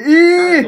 ええ。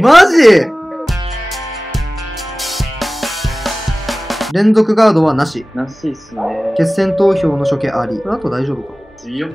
マジ？連続ガードはなし。なしっすね。決戦投票の処刑あり。これあと大丈夫か？強っ。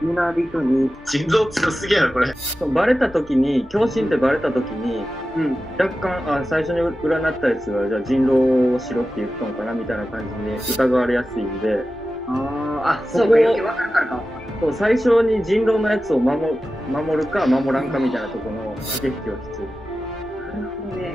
村人に、心臓強すぎやろ、これ。バレた時に、共振ってバレた時に、うん。若干、あ、最初に占ったやつが、じゃあ人狼をしろって言ったのかなみたいな感じで疑われやすいんで、ああ、そうか、余計わかるからか。そう最初に人狼のやつを守守るか守らんかみたいなところの駆け引きを必要。なるほどね。な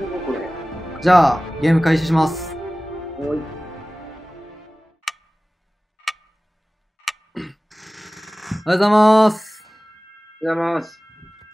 るほど、これ？じゃあ、ゲーム開始します。おい。おはようございます。おはようございます。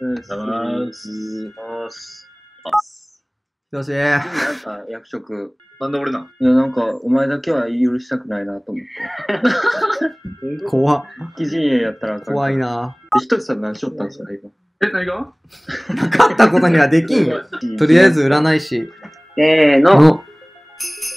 うん、ざいますよし。なんか役職。なんで俺なん？いや、なんか、お前だけは許したくないなと思って。怖っ。基陣営やったらあかん怖い。な。でひとしさん何しよったんですか、今。え、何が？なかったことにはできんよ。とりあえず占い師せーの。の、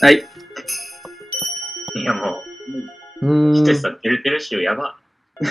はい。いやもうう、ひーん。としさん、てるてる集やば。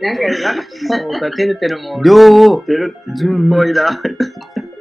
なんか、なんか、そうか、てるてるも。両てる順っぽいな。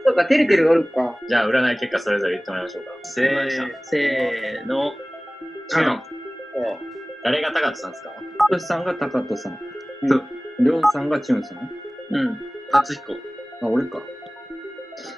そうか、照れてるおるか。じゃあ、占い結果それぞれ言ってもらいましょうか。せーせーの。チュン。誰が高田さんですか？ひとしさんが高人さん。りょうさんがチュンさん。うん。達彦。あ、俺か。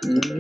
ふんふ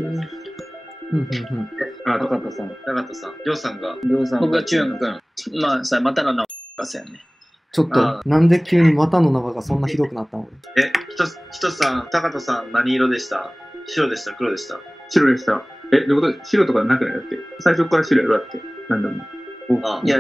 んふんあ、高人さん。高田さん。りょうさんが。りょうさん僕がチュン君。まあさ、またの名前やね。ちょっあ。と、なんで急に股の生がそんなひどくなったの？え、ひと、ひとさん、高田さん、何色でした？白でした？黒でした？白でした。え、どういうこと？白とかなくない？だって。最初から白やろだって。なんだも。ん。あ。いや、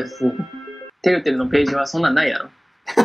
てるてるのページはそんなんないやろ。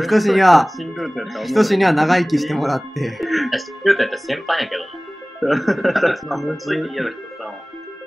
ひとしには、ひとしには長生きしてもらって、いや、言うとやったら先輩やけどな。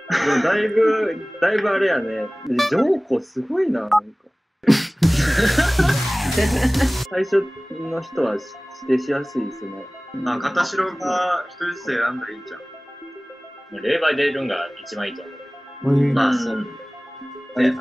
でもだいぶ、だいぶあれやね。ジョーコすごいな、なんか。最初の人は指定しやすいですね。あ、片白が一人ずつ選んだらいいんじゃん。霊媒出るんが一番いいと思う。うんまあ、そう。はいね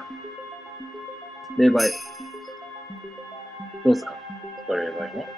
霊媒。どうすか？これ霊媒ね。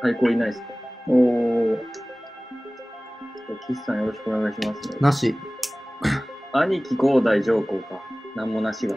対抗いないですか？おー。岸さんよろしくお願いしますね。なし。兄貴広大上皇か。なんもなしが。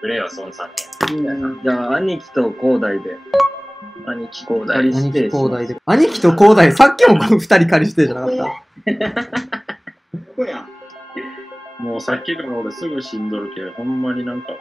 グレーはその3じゃあ、兄貴と広大で。兄貴広大。仮兄貴指定します広大で。兄貴と広大、さっきもこの二人仮指定じゃなかった。もうさっきから俺すぐ死んどるけど、ほんまになんか、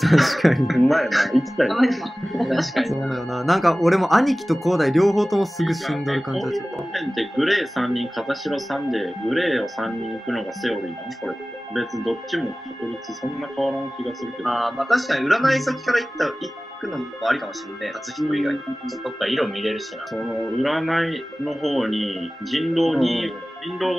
確かに。うまいな。行きたい。確かに。そうだよな。なんか俺も兄貴と広大両方ともすぐ死んどる感じだっこういう場面ってグレー3人、片白3で、グレーを3人行くのがセオリーなのこれ。別にどっちも確率そんな変わらん気がするけど。あーまあ確かに占い先から行った、行くのもありかもしれないね。達彦以外に。どっか色見れるしな。その占いの方に人狼に、人狼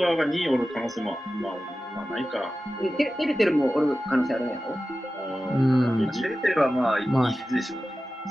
側が2おる可能性も、まあ、まあないか。えて照れてるもおる可能性あるんやろ？うんで照れてるはまあ、まあいいでしょう。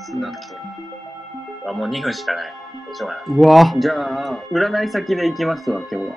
少なくとも。あ、もう2分しかない。しょうがない。うわ。じゃあ、占い先で行きますわ、今日は。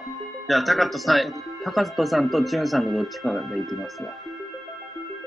じゃあ、高人さん、はい高人さんとチュンさんのどっちかで行きますわ。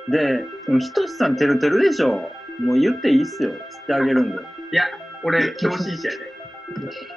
で、ひとしさんてるてるでしょ。もう言っていいっすよ。釣ってあげるんで。俺、共振者やで。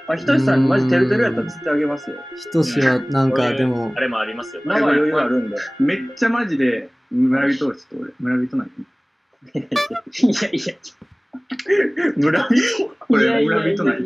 あ、ひとしさんマジてるてるやったら釣ってあげますよ。ひとしはなんかでもあ、れもありますよ。生余裕あるんで。めっちゃマジで、村人をちょっと俺、村人なんやいやいや。村人？これ、村人なん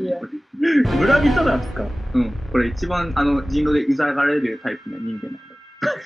村人なんすか？うん。これ一番、あの、人狼でうざがられるタイプの人間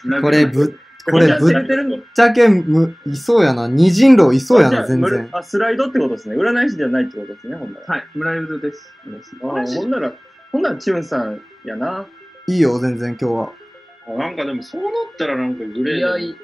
なんだ。これぶ、これぶってるてるのちゃけむ、いそうやな。二人狼いそうやな、全然。あ、スライドってことですね。占い師ではないってことですね、ほんなら。はい、村人です。あほんなら、ほんならチュンさんやな。いいよ、全然今日は。なんかでもそうなったらなんかグレーのい。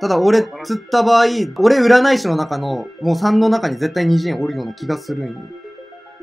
ただ俺、釣った場合、俺占い師の中の、もう3の中に絶対二次元おるような気がするんよ。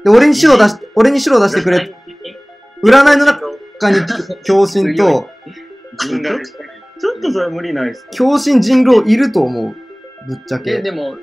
で、俺に白出し、俺に白出してくれ。占いの中に 強心と、人がちょっとそれは無理ないっすか？強心人狼いると思う。ぶっちゃえ、け。でも、ん？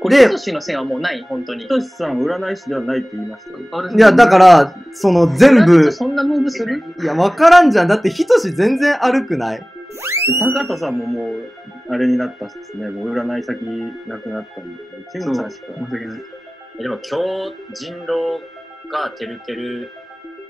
こでれ、トシの線はもうない、本当にひ。としさん占い師ではないって言いましたよ。いや、だから、その全部、そんなムーブする？いや、わからんじゃん。だって、ひとし全然歩くない？高人さんももう、あれになったっすね。もう占い先なくなったんで。チムさんしか。でも今日、人狼がてるてる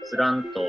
スランと、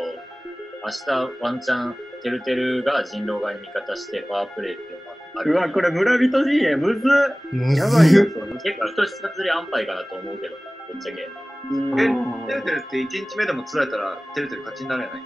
明日ワンチャンてるてるが人狼側に味方してパワープレイっていうのがある。うわ、これ村人陣営むずっむやばいよず、それ。結構人質が釣り安牌かなと思うけど、ぶっちゃけ。うんえ、てるてるって1日目でも釣られたら、てるてる勝ちになるやない？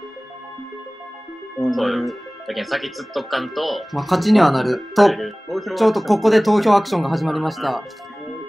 そうよ。だけど先釣っとかんと、まあ、勝ちにはなる。と、投票ちょっとここで投票アクションが始まりました。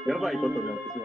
やばいことになってしまっ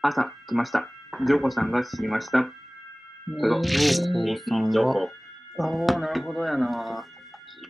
朝来ました。ジョコさんが死にました。どうぞおさんは、情報。ああ、なるほどやな。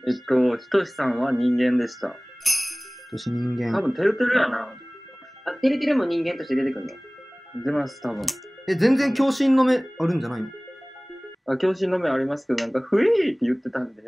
えっと、ひとしさんは人間でした。年人間。多分、てるてるやな。あ、テレテレも人間として出てくるの？出ます、多分。え、全然共振の目あるんじゃないの？あ、教師の目ありますけど、なんか、フリーって言ってたんで。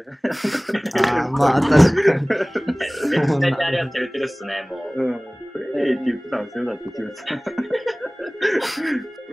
ああ、まあ、確かに。絶対にあれはてるてるっすね、もうん。フリーって言ってたんですよ、だって、チムさん。う。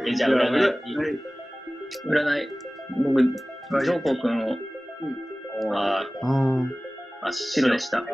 え、じゃあ占い。占い、僕、ジョコ君をあああ。まあ、白でした。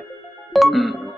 うん。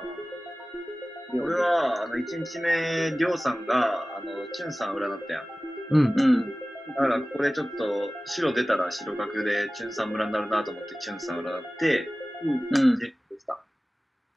俺は、あの、1日目、りょうさんが、あの、チュンさん占ったやん。うん。うん。だから、ここでちょっと、白出たら白角で、チュンさん村になるなと思って、チュンさん占って、うん。でした？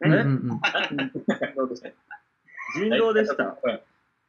うんうえんうん。人狼でした。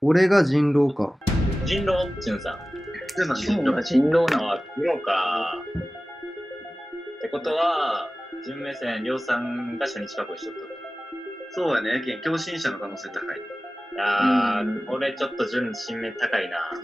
俺が人狼か。人狼チュンさん。チュンさん、人狼人狼な。あ、黒か。ってことは、純目線、りょうさんが初日確保しとったと。そうやね。やけん、共振者の可能性高い。あうんー、俺ちょっと純新名高いな。初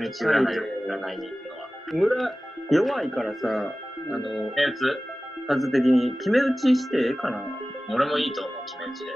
日占いを占いに行くのは。村、弱いからさ、あの、え、打つ数的に、決め打ちしてええかな。俺もいいと思う、決め打ちで。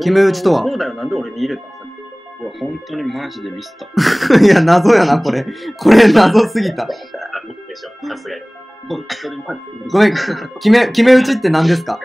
決め打ちとは？そうだよ、なんで俺に入れたんさいや、本当にマジでミスった。いや、謎やな、これ。これ謎すぎた。あ、でしょ、さすがに。本当にマジでミスっごめん、決め、決め打ちって何ですか？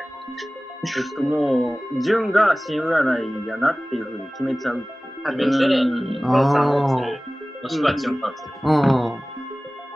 えっと、もう、順が新占いやなっていうふうに決めちゃう。決め打ちで、りょうんうさんを釣る。もしくはチュンさんを釣る。うん。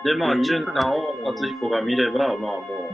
で、まあ、ジュンさんを勝彦が見れば、まあも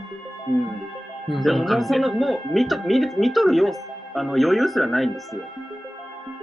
うん。うんでも、もうその、もう見と、見る、見とる様子、あの、余裕すらないんですよ。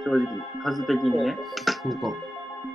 正直、数的にね。そうか。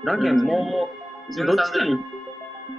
だけど、もう、どっちかに、う、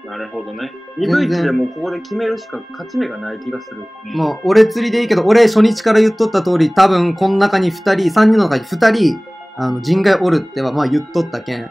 なるほどね。二分一でもうここで決めるしか勝ち目がない気がする。まあ、俺釣りでいいけど、俺初日から言っとった通り、多分、この中に二人、三人の中に二人、あの、人外おるっては、まあ言っとったけん。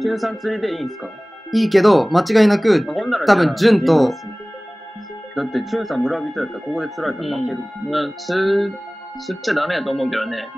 中三釣りでいいんすか？いいけど、間違いなく、多分純と、だって、チュンさん村人やったらここで釣られたら負ける。うん。つ、釣っちゃダメやと思うけどね。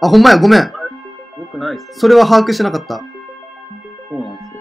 あ、ほんまや、ごめん。よくないっす。それは把握してなかった。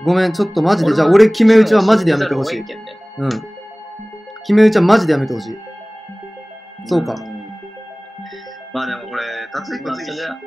ごめん、ちょっとマジで、じゃあ俺決め打ちはマジでやめてほしい。うん。決め打ちはマジでやめてほしい。そうか。んまあでもこれ、達彦まあ、次だから、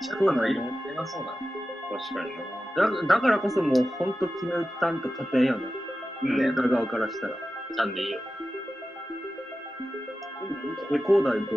チュンさんがいるなそうな。確かにな。だだからこそもう本当決め打ちたんと勝てんよね。ね裏側からしたら。なんでいいよ。え、高大と、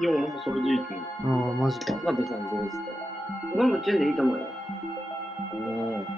いや、俺もそれでいいと思う。ああ、マジか。加藤さんどうですか？俺もチュンでいいと思うよ。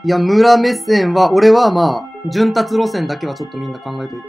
いや、村目線は、俺はまあ、順達路線だけはちょっとみんな考えといて。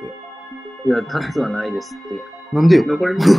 いや、タツはないですって。なんでよ？残りも立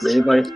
つ霊媒、だ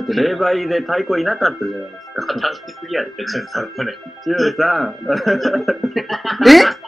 って霊媒で太鼓いなかったじゃないですか。立ちすぎやって、チュンさん、これ。チュンさ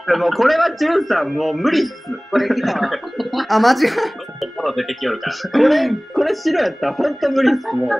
え？ん。もうこれはチュンさん、もう無理っす。これ来たわ。あ、間違えフォロー出てきよるから。これ、これ白やったら本当無理っす、もう。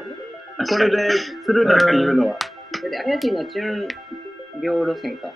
これでするなっていうのは。だって怪しいのはチュン両路線か。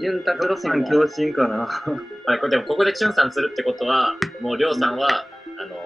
潤達路線が。強心かな。あこれでもここでチュンさん釣るってことは、もうりょうさんは、あの、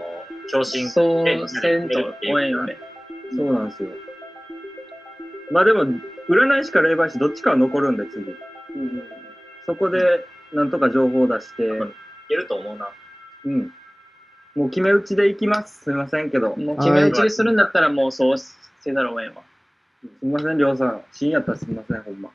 強心そうせんと応援よね。そうなんですよ。まあでも、占い師か霊媒師どっちかは残るんで、次。うんそこで、なんとか情報を出して、いけると思うな。うん。もう決め打ちでいきます。すみませんけど。もう決め打ちにするんだったらもうそうせざるを得んわ。すみません、りょうさん。深夜やったらすみません、ほんま。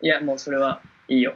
いや、もうそれはいいよ。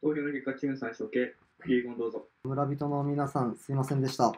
投票の結果、チュンさん処刑。遺言どうぞ。村人の皆さん、すいませんでした。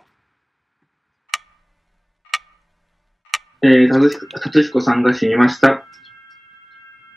えー、達彦達彦さんが死にました。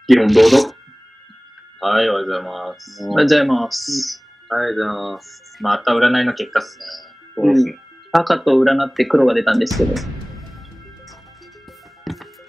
議論どうぞ。はい、おはようございます。おはようございます。ありがとうございます。また占いの結果っすね。そうですね。赤と占って黒が出たんですけど。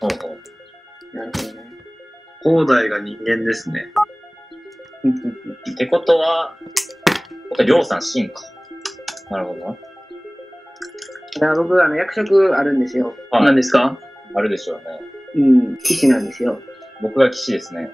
ほうほう。なるほどね。広大が人間ですね。ってことは、りょうさん真か。なるほどな。僕、あの、役職あるんですよ。はい何ですか？あるでしょうね。うん、騎士なんですよ。僕が騎士ですね。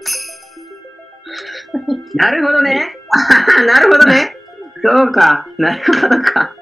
なるほどね。なるほどね。そうか。なるほどか。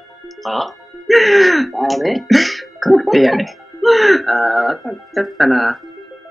はあれ？確定やね。あー、分かっちゃったな。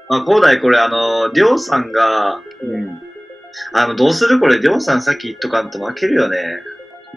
あ、広大これ、あの、りょうさんが、うん。あの、どうする？これ、りょうさんさっき言っとかんと負けるよね。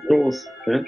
どうす、え、どう？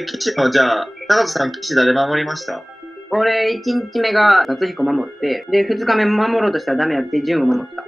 え、騎士の、じゃあ、高田さん騎士誰守りました？俺、1日目が達彦守って、で、2日目守ろうとしたらダメやって、順を守った。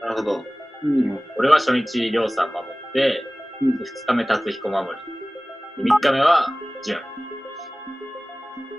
なるほど。うん。俺は初日りょうさん守って、うんで二日目達彦守り。で三日目は純。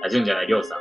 あ、純じゃない、りょうさん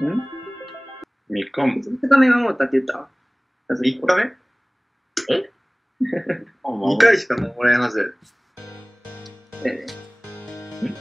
？?3 日も。2日目守ったって言った？達3彦日目？あ ?2 回しか守れんはず。で、2日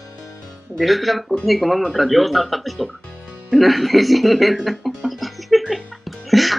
目達彦守ったってりょうさ言ったん達彦か。なんで死んでんの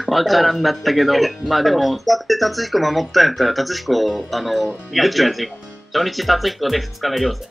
わからんなったけど、まあでも、使って達彦守ったんやったら、達彦、あの、いや、違う違う。初日達彦で二日目りょうさん。あ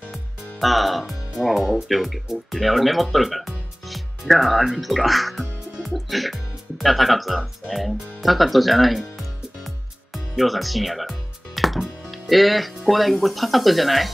あ。ああ、オッケーオッケー。オッケーね、俺メモっとるから。じゃあ、兄貴か。じゃあ、高津さんですね。高人じゃないりょうさん深夜から。えー、広大君、これ高人じゃない？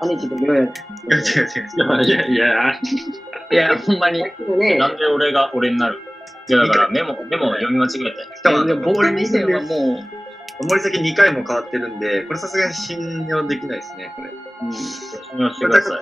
兄貴とグロやいや、違う違う。いやいや、いや、ほんまに。なんで俺が俺になる？いや、だからメモ、メモ読み間違えたよ。しかも、でも僕目線はも森崎2回も変わってるんで、これさすがに信用できないですね、これ。信用してください。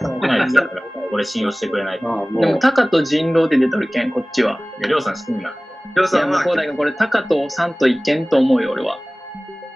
俺信用してくれないでもも高と人狼で出とるけん、こっちは。いや、りょうさん真な。いや、もうりょうさんは、広大君、これ高とさんといけんと思うよ、俺は。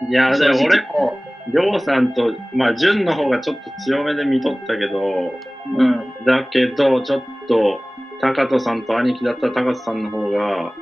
う、いや、俺も、りょうさんと、まあ、純の方がちょっと強めで見とったけど、うん。だけど、ちょっと、高人さんと兄貴だったら高人さんの方が、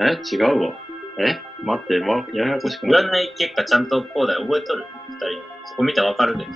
え？違うわ。え？待って、わややこしくない。占い結果ちゃんとこうだよ。覚えとる？二人の。そこ見たらわかるで。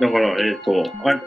だから、えっ、と、あ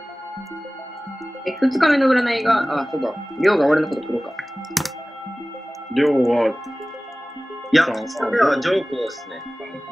え、2日目の占いが、あ、そうだ、りょうが俺のこと黒か。りょうは、いや、それは上皇ですね。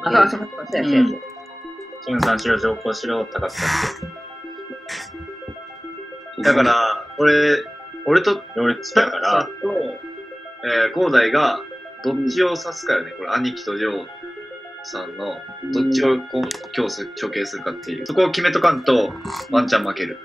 あ、そう、あそうか、そうか、そう。金さんしろ、上皇しろ、高津さだから、俺、俺とん。俺違うから、えー、広大が、どっちを指すかよね。これ、兄貴とりょうさんの、どっちをこう今日処刑するかっていう。そこを決めとかんと、ワンチャン負ける。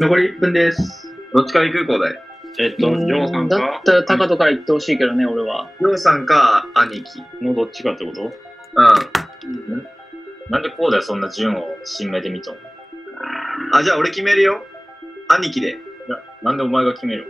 残り1分です。どっちから行く？広大。えっ、と、りょうさんだかったら高とから言ってほしいけどね、俺は。りょうさんか、兄貴。のどっちかってこと？うん。なんでこうだよ、そんな順を新目で見とんあ、じゃあ俺決めるよ。兄貴で。いや、なんでお前が決める？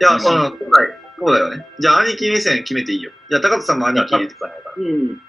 や、うんその、広大、そうだよね。じゃあ兄貴目線決めていいよ。じゃあ高田さんも兄貴入れてください。うん。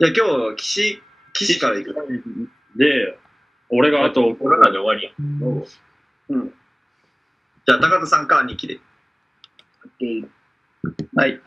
じゃあ今日、騎士、騎士から行く。で、俺があと、俺らで終わりやん。じゃあ高田さんか兄貴で。オッケー。はい。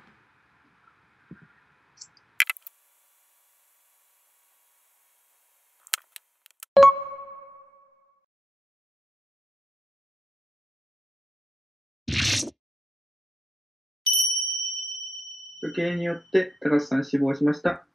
処刑によって高須さん死亡しました。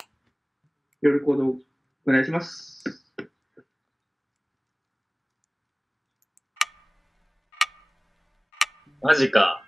夜行動お願いします。マジか。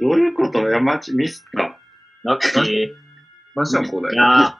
どういうこと？山地ミスった。ラッキー。マジは広大。いやー、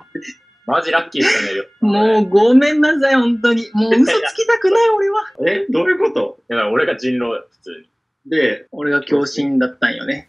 マジラッキーしたね。もうごめんなさい、本当に。もう嘘つきたくない、俺は。えどういうこと？だから俺が人狼、普通に。で、俺が狂信だったんよね。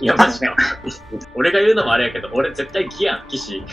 いや、マジか。俺が言うのもあれやけど、俺絶対ギやん、騎士。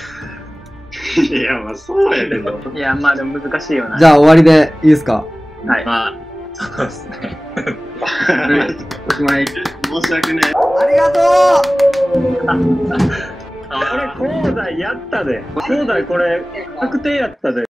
いや、まあそうやけど。いや、まあでも難しいよな。じゃあ終わりでいいですか？はい。まあ、そうですね。おしまい。申し訳ねありがとあこれ、広大やったで。広大これ、確定やったで。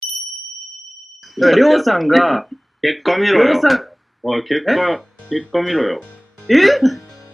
りょうさんが、結果見ろよ。さん、おい、結果、結果見ろよ。え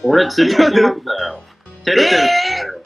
俺釣り人なんだよ。てるてるだよ。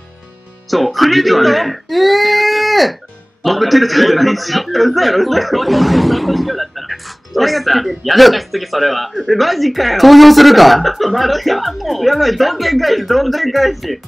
そう、あ実はね、うえ僕、てるてるじゃないんですよ。嘘やろ、嘘やろ。投票しよう、投票しようだったら。トシさん、やらかしすぎ、それは。え、マジかよー、投票するかマジか。やばい、どんでん返し、どんでん返し。え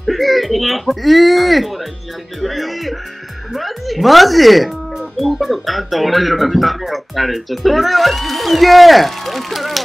えそうだ、いいよえー、マジマジすそういうことちゃんと俺面白かったあれ、ちょっとそれはげえわからんわ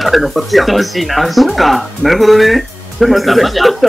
からん。のこっちや。欲しいな。あ、そっか。なるほどね。でもさ、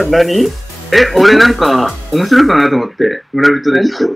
何え、俺なんか、面白いかなと思って、村人でちょっと、暴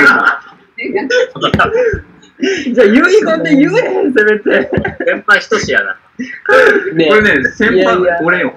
れた。じゃあ、遺言で言えへん、せめて。先輩ひとしやな。でこれね、先輩俺よ。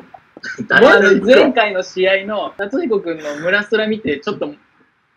誰あの前回の試合の達彦君の村空見て、ちょっと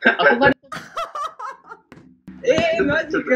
憧れえー、マジか。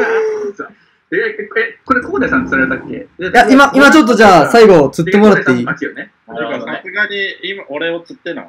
え、え、これ、コーデさん釣られたっけ？いいや、今、今ちょっとじゃあ、最後、釣ってもらっていい？さすがに今、俺を釣ってな。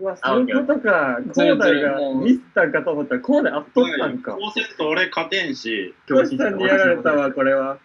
うわ、そういうことか。コーダイがミスったんかと思ったら、コーダイあっとったんか。こうせると俺勝てんし、トシさんにやられたわ、これは。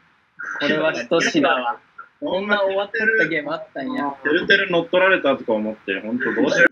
これは人志だわ。ここんな終わってったゲームあったんや。てるてる乗っ取られたとか思って、本当どうしよ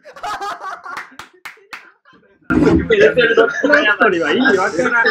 この一人は意味わから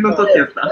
のとってやった。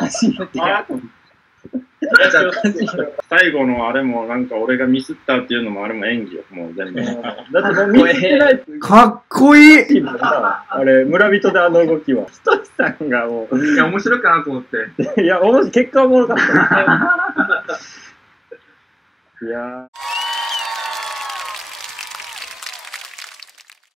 最後のあれもなんか俺がミスったっていうのもあれも演技よ、もう全部。だってもう見つけないってかっこいいあれ、村人であの動きは。ひとしさんがもいや、面白いかなと思って。う、いや、おもし結果おもろかった。いやー